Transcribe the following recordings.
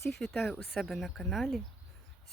Всіх вітаю у себе на каналі.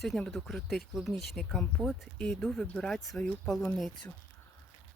Сьогодні буду крутити клубнічний компот і йду вибирати свою полуницю.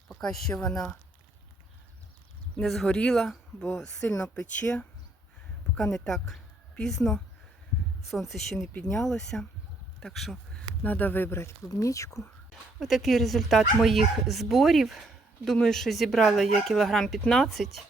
Поки ще вона не згоріла, бо сильно пече, поки не так пізно, сонце ще не піднялося. Так що треба вибрати клубничку. Отакий результат моїх зборів. Думаю, що зібрала я кілограм 15,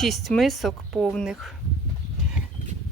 6 мисок повних.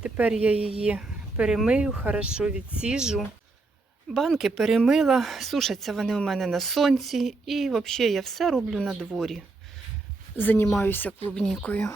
Тепер я її перемию, хорошо відсіжу. Банки перемила, сушаться вони у мене на сонці. І взагалі я все роблю на дворі. Займаюся клубнікою.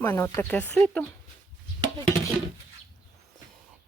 У мене от таке сито.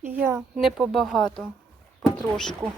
І я не побагато, потрошку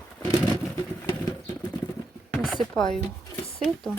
насипаю сито,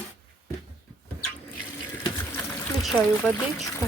включаю водичку.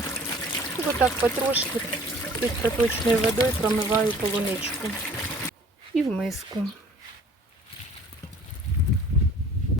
Отак потрошки під проточною водою промиваю полуничку. І в миску.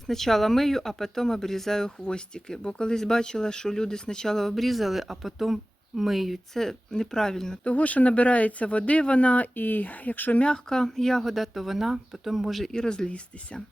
Спочатку мию, а потім обрізаю хвостики. Бо колись бачила, що люди спочатку обрізали, а потім миють. Це неправильно. Того, що набирається води вона, і якщо м'яка ягода, то вона потім може і розлізтися.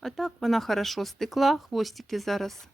А так вона хорошо стекла, хвостики зараз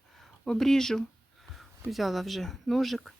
обріжу. Взяла вже ножик.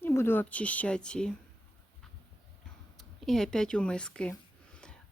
І буду обчищати її. І опять у миски.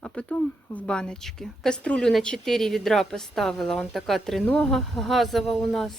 А потім в баночки. Каструлю на 4 відра поставила. Вон така тринога газова у нас.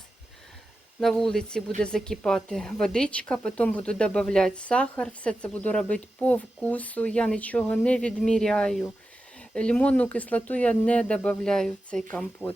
На вулиці буде закипати водичка, потім буду додавати сахар. Все це буду робити по вкусу. Я нічого не відміряю. Лимонну кислоту я не додаю в цей компот.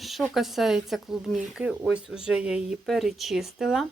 Що касається клубніки, ось вже я її перечистила.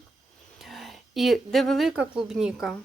І де велика клубніка,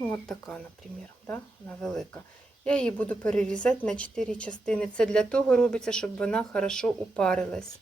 от така, наприклад, да? вона велика. Я її буду перерізати на 4 частини. Це для того робиться, щоб вона хорошо упарилась.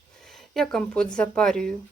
Я компот запарюю,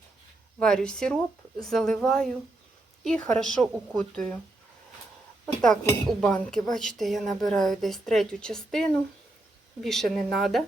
варю сироп, заливаю і хорошо укутую. Отак от, от у банки, бачите, я набираю десь третю частину, більше не треба.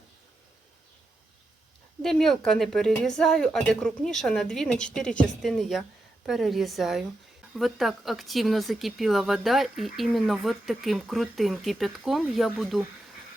Де мілка не перерізаю, а де крупніша на 2-4 частини я перерізаю. Вот так активно закипела вода, и именно вот таким крутым кипятком я буду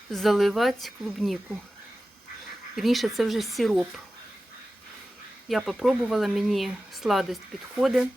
заливати клубнику. Вірніше, це вже сироп. Я попробувала, мені сладость підходить.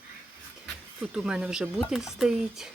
Тут у мене вже бутиль стоїть.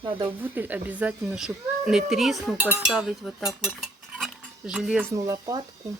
Треба в бутиль обов'язково, щоб не тріснув, поставити вот так вот железну лопатку.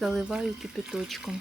Заливаю кипяточком.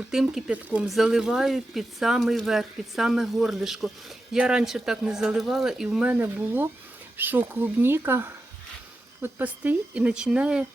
Крутим кипятком заливаю під самий верх, під саме горлишко. Я раніше так не заливала, і в мене було, що клубніка от постоїть і починає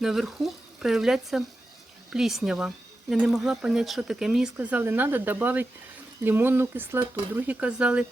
наверху проявлятися пліснява. Я не могла зрозуміти, що таке. Мені сказали, треба додати лимонну кислоту. Другі казали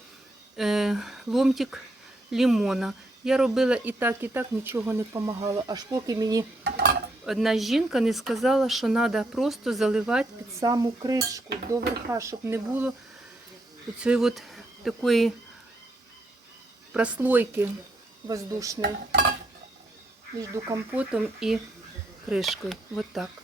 е, ломтик лимона. Я робила і так, і так, нічого не допомагало. Аж поки мені одна жінка не сказала, що треба просто заливати під саму кришку до верха, щоб не було цієї от такої прослойки воздушної між компотом і кришкою. Ось так.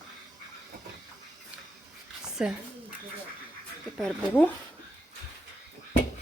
Все. Тепер беру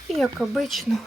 і, як обично,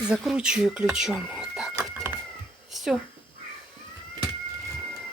закручую ключом. Отак от. Все.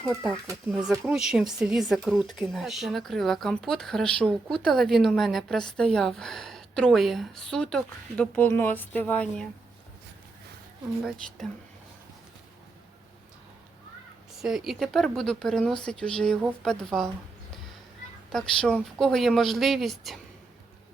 Отак от ми закручуємо в селі закрутки наші. Я накрила компот, хорошо укутала. Він у мене простояв троє суток до повного остивання. Бачите. Все. І тепер буду переносити вже його в підвал. Так що, в кого є можливість,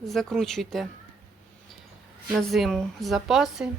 закручуйте на зиму запаси.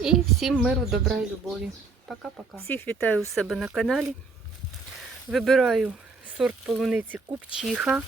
І всім миру, добра і любові. Пока-пока. Всіх вітаю у себе на каналі. Вибираю сорт полуниці Купчиха.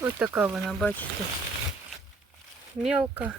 Ось така вона, бачите, мелка.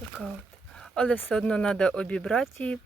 Така от. Але все одно треба обібрати її.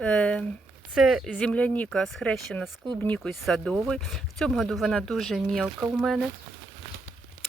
Е, Це земляніка схрещена з клубнікою садовою. В цьому году вона дуже мелка у мене,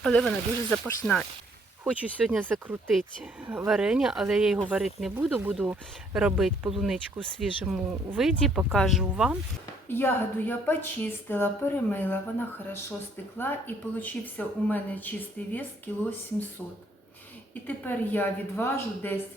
але вона дуже запашна. Хочу сьогодні закрутити варення, але я його варити не буду. Буду робити полуничку в свіжому виді, покажу вам. Ягоду я почистила, перемила, вона хорошо стекла і получився у мене чистий вес кіло 700. І тепер я відважу десь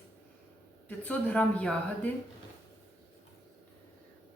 500 грам ягоди.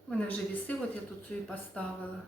У мене вже віси, от я тут собі поставила.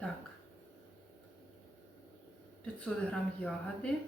Так. 500 грам ягоди.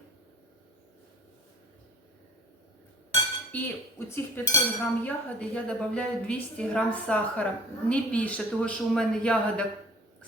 І у цих 500 грам ягоди я додаю 200 грам сахара. Не більше, тому що у мене ягода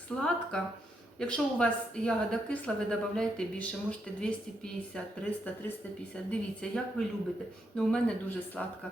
сладка. Якщо у вас ягода кисла, ви додаєте більше, можете 250, 300, 350. Дивіться, як ви любите. Ну, у мене дуже сладка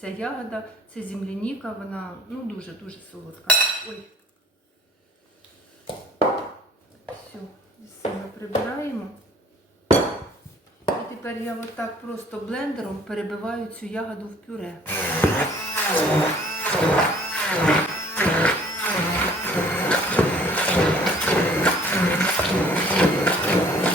ця ягода, це земляніка, вона ну, дуже-дуже солодка. Ой. Все, все ми прибираємо. І тепер я отак просто блендером перебиваю цю ягоду в пюре.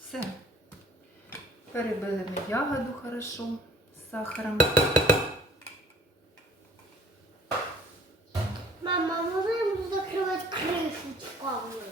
Все. Перебили ми хорошо з сахаром. Мама, можно я буду закрывать крышечками?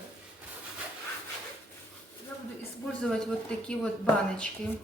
Я буду использовать вот такие вот баночки.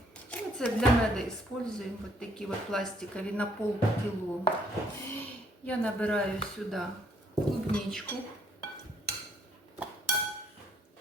Це для меда используем вот такі вот пластикові на пол кіло. Я набираю сюди клубничку.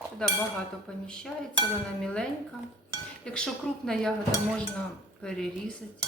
Сюди багато поміщається, вона міленька. Якщо крупна ягода, можна перерізати.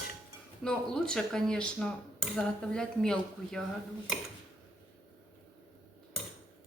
Ну, лучше, звісно, заготовляти мелку ягоду.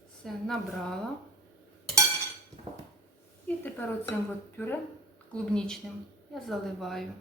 Все, набрала. І тепер оцим от пюре клубничним я заливаю.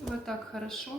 Вот так хорошо.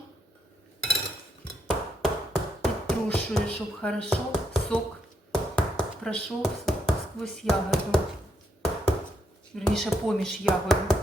Підтрушую, щоб хорошо сок прошел сквозь ягоду. Верніше поміж ягоду.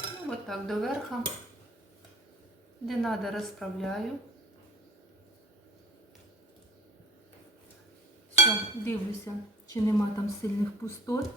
Ну, вот так до. Де надо, розправляю. Все, дивлюся, чи нема там сильних пустот.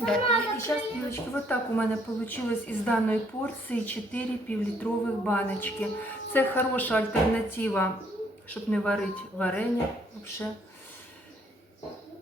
Да, і, і зараз, вот так у мене вийшло із даної порції 4 півлітрових баночки. Це хороша альтернатива, щоб не варити варення взагалі.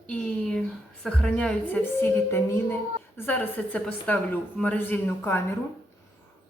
І зберігаються всі вітаміни. Зараз я це поставлю в морозильну камеру.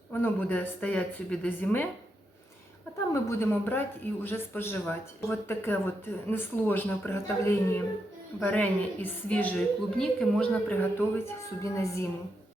Воно буде стояти собі до зими. А там ми будемо брати і вже споживати. От таке от несложне в приготовленні варення із свіжої клубніки можна приготувати собі на зиму.